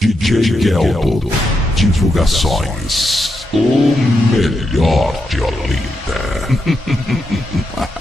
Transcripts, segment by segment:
DJ Geldo. Divulgações. O melhor de Olinda.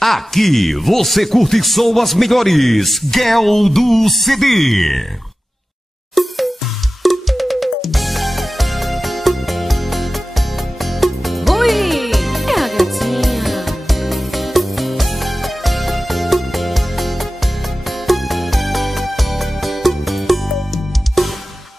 Aqui você curte só as melhores. Gel do CD.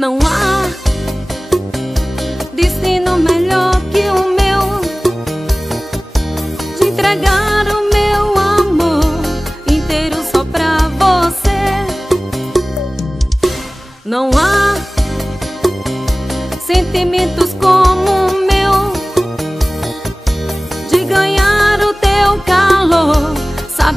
Não há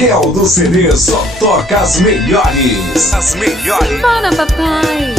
Gel do CD só toca as melhores. As melhores. Bora, papai,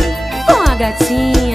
com a gatinha.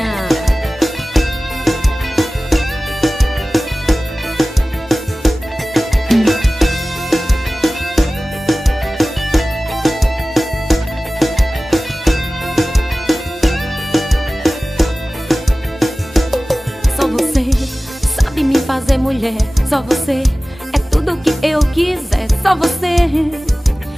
Você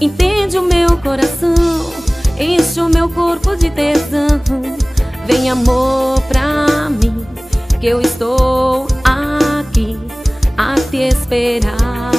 entende o meu coração, enche o meu corpo de tesão. Vem amor pra mim, que eu estou aqui a te esperar.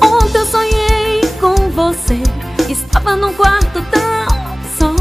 Ontem eu sonhei com você. Estava num quarto tão só.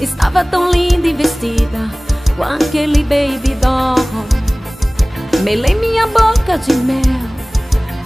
Estava tão linda e vestida com aquele baby doll. Melei minha boca de mel,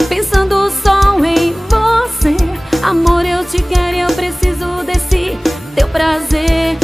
pensando só em você. Amor, eu te quero e eu preciso desse teu prazer.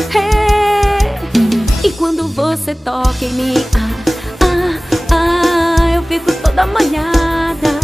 E quando você toca em mim, ah, ah, ah, eu fico toda molhada.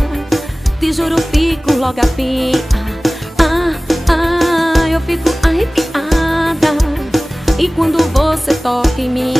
Te juro, fico logo a fim. Ah, ah, ah, eu fico arrepiada. E quando você toca em mim,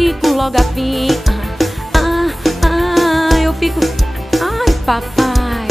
fico logo afim. Ah, ah, ah, eu fico. Ai, papai.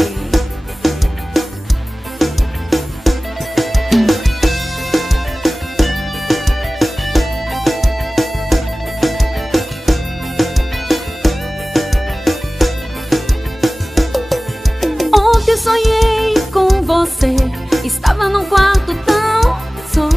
Ontem sonhei com você. Estava num quarto tão só.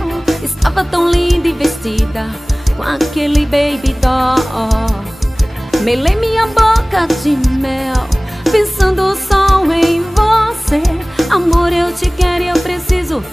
Estava tão linda e vestida com aquele baby doll. Melei minha boca de mel, pensando só em você. Amor, eu te quero e eu preciso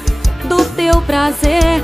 do teu prazer.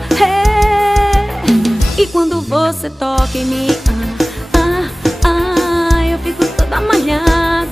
E quando você toca em mim, ah, ah, ah, eu fico toda malhada.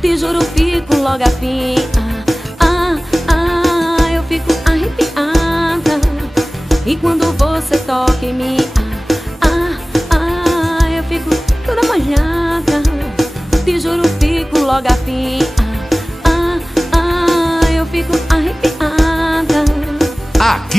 Te juro, fico logo afim. Ah, ah, ah, eu fico arrepiada. E quando você toca em mim,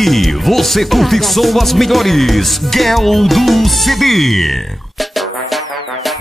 Aqui você curte só as melhores. Gel do CD.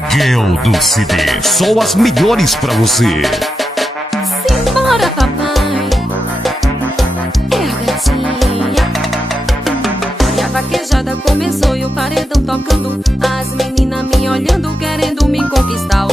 Gel do CD. Só as melhores pra você. Simbora, papai. É a gatinha. E a vaquejada começou e o paredão tocando.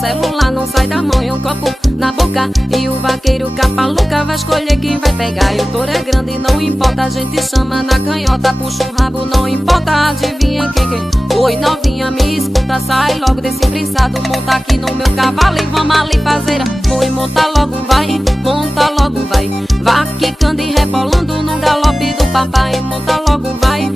Celular não sai da mão e um copo na boca. E o vaqueiro capa louca vai escolher quem vai pegar. E o touro é grande, não importa, a gente chama na canhota. Puxa o rabo, não importa, adivinha quem quem. Oi, novinha, me escuta, sai logo desse prensado. Monta aqui no meu cavalo e vamos ali fazer. Oi, monta logo, vai, monta logo, vai. Vá quicando e rebolando no galope do papai. Monta logo, vai,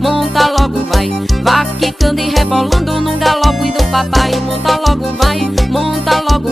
monta logo, vai. Vá quicando e rebolando no galope do papai. Monta logo, vai,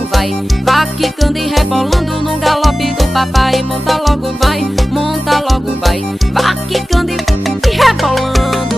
vai. Vá quicando e rebolando no galope do papai. Monta logo, vai, monta logo, vai. Vá quicando e, e rebolando.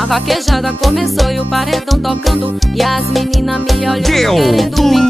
A vaquejada começou e o paredão tocando E as meninas me Gel querendo me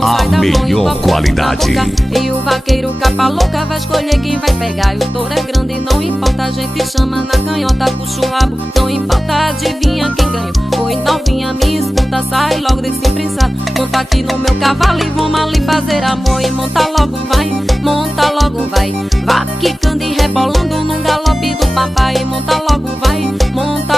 a e melhor qualidade. E o vaqueiro capa louca vai escolher quem vai pegar. E o touro é grande e não importa, a gente chama na canhota Puxa o rabo, não importa, adivinha quem ganhou. Oi novinha, me escuta, sai logo desse imprensado Monta aqui no meu cavalo e vamos ali fazer amor. E monta logo, vai, monta logo, vai. Vá quicando e rebolando num galope do papai. Monta logo,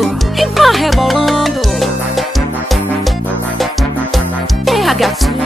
quicando e vá rebolando. É a gatinha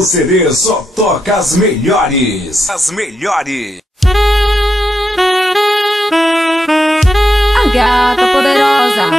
Do CD só toca as melhores. As melhores. A gata poderosa.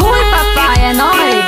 Ui, papai, é nóis.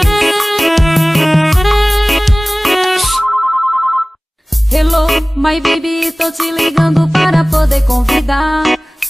Hello, my baby, tô te ligando para poder convidar.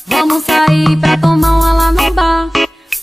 Vamos sair pra tomar uma lá no bar.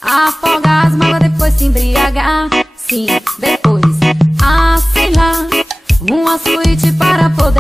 Afogar as mágoas, depois se embriagar. Sim, depois.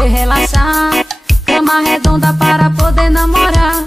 Poder relaxar. Cama redonda para poder namorar.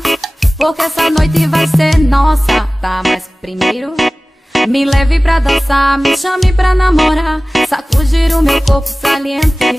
Porque essa noite vai ser nossa, tá? Mas primeiro me leve pra dançar, me chame pra namorar, sacudir o meu corpo saliente.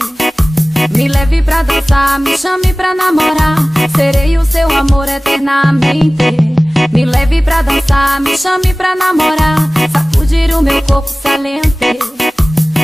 Me leve pra dançar, me chame pra namorar, serei o seu amor eternamente. Me leve pra dançar, me chame pra namorar, sacudir o meu corpo saliente.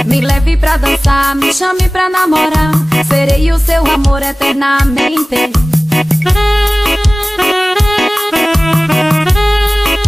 Me leve pra dançar, me chame pra namorar, serei o seu amor eternamente.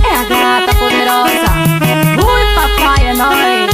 É a gata poderosa. Ui, papai, é nóis.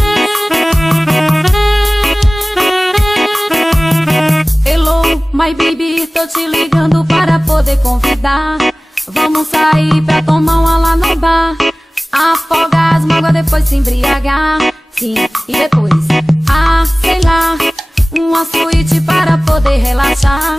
Hello, my baby, tô te ligando para poder convidar. Vamos sair pra tomar uma lá no bar. se embriagar, sim, e depois, ah, sei lá, uma suíte para poder relaxar,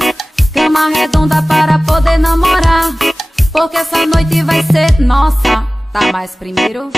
cama redonda para poder namorar, porque essa noite vai ser nossa, tá? Mas primeiro.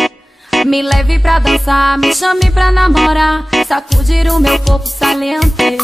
Me leve pra dançar, me chame pra namorar, sacudir o meu corpo saliente.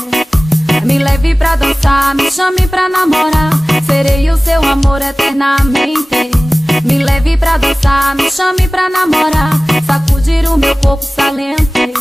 Me leve pra dançar, me chame pra namorar, serei o seu amor eternamente. Me leve pra dançar, me chame pra namorar, sacudir o meu corpo saliente.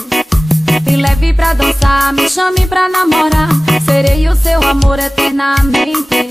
Me leve pra dançar, me chame pra namorar, serei o seu amor eternamente.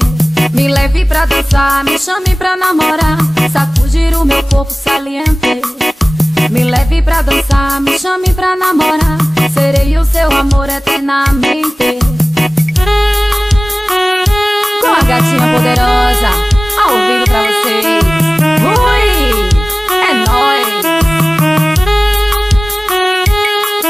Me leve pra dançar, me chame pra namorar, sacudir o meu corpo saliente. Me leve pra dançar, me chame pra namorar, serei o seu amor eternamente. Com a gatinha poderosa, ao vivo pra vocês. Ui, é nóis.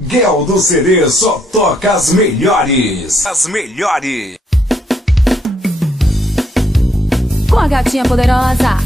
Guel do CD só toca as melhores. As melhores. Com a gatinha poderosa.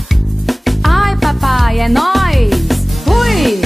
Ai, papai, é nóis. Ui,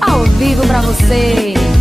ao vivo pra vocês.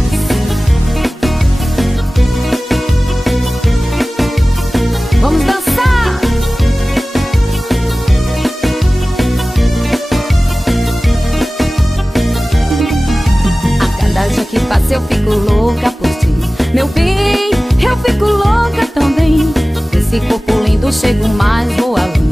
Que passa eu fico louca por ti. Meu bem, eu fico louca também. Esse corpo lindo chego mais, vou além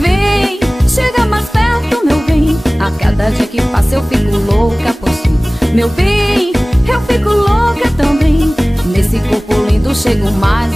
Vem, chega mais perto, meu bem. A cada dia que passa eu fico louca por ti. Meu bem, eu fico louca também. Nesse corpo lindo chego mais,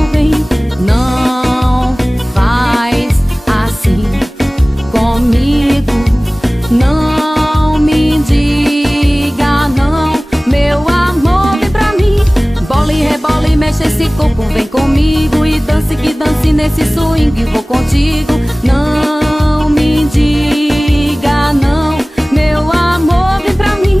esse corpo, vem comigo. E dance que dance nesse swing, vou contigo. Não me diga não, meu amor, vem pra mim.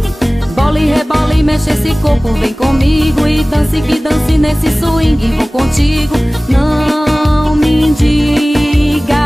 Bola e rebola e mexe esse corpo, vem comigo. E dance que dance nesse swing, vou contigo. Não me diga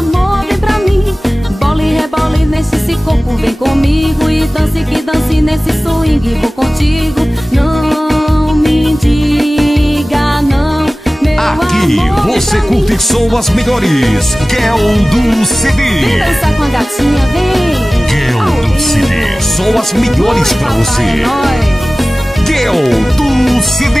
Aqui vem você curte só as melhores. Gel do Vem CD. dançar com a gatinha, vem! Gel Ao do. CD. Só as melhores pra você. é nóis. Gel do CD.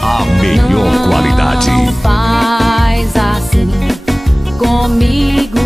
A melhor Não qualidade. faz assim comigo.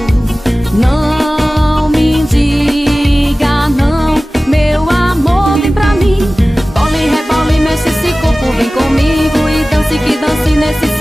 Não me diga não, meu amor, vem pra mim. Bola e rebola e mexe esse corpo, vem comigo. E dance que dance nesse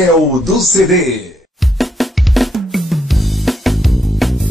É do CD.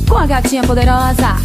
Com a gatinha poderosa.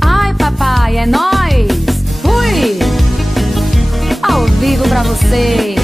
Ai, papai, é nós. Fui! Ao vivo pra você.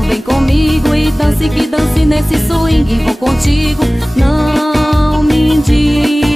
vem comigo e dance que dance nesse swing. Vou contigo, não me indique.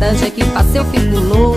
cada dia é que passa eu fico louco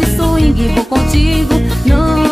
esse swing, vou contigo. Não